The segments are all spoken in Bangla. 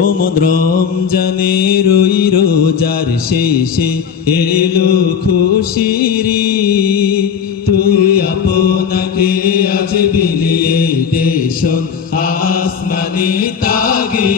ওমন রমজানের ওই রোজার শেষে এলো খুশিরি তুই আপনাকে আজ বিলিয়ে দেশন আসমানে তাগে।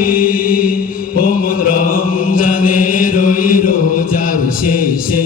ওমন রমজানের ওই রোজার শেষে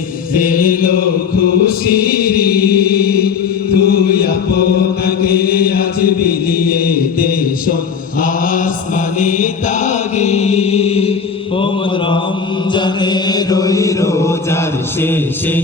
এলো খুশিরি তুই আপনাকে আজ বিলিয়ে দেশন আসমানে তাগে ও রমজানের ওই রোজার শেষে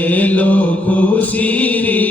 এলো খুশিরি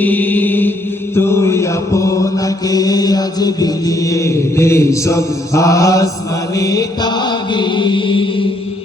তুই আপনাকে আজ বিলিয়ে দেশন আসমানে তাগে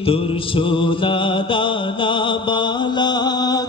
তোর সোনা দানা বালা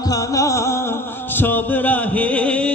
খানা সব রাহে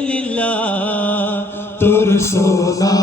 লীলা। তোর সোনা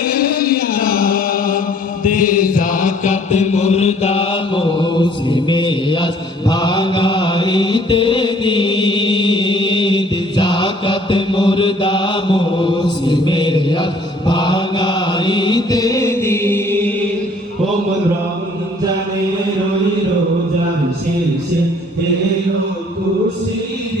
আজ ভাঙাইতে নিদ জাকাত মুর্দা মুসলিমে আজ ভাঙাইতে নিদ ওমন রমজানে রই রোজার শেষে এলো খুশিরি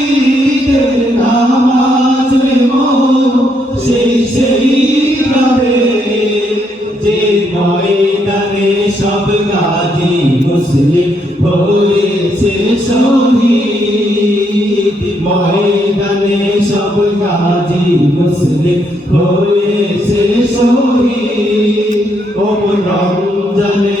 সব গাজী মুসলিম হয়েছে শহীদ। ময়দানে সব গাজী মুসলিম হয়েছে শহীদ। ও রমজানে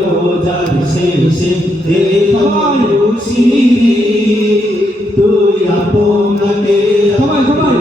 রোজার শেষে খুশিরি তুই আপনাকে সবাই, সবাই।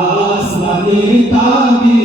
আসমানে তাবি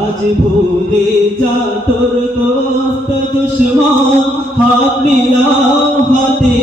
আজ ভুলে যা তোর দোস্ত দুশ্মন হাত মিলাও হাতে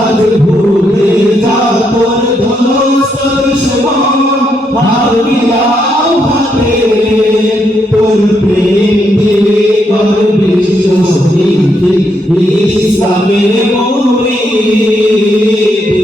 আজ ভুলে ইসলামের মৌরি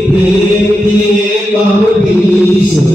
প্রেম দিয়ে কর বিশ্ব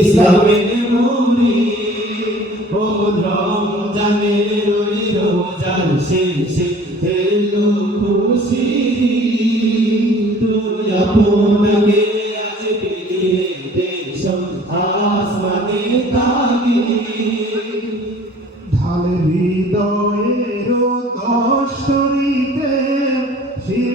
ইসলামের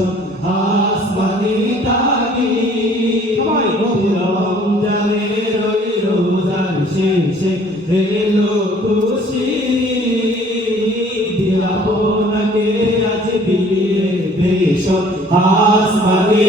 দেশ আসমানি তাগি রমজানের ওই রোজার শেষে এলো খুশি। আপনাকে আজ বিলিয়ে দেশ আসমানি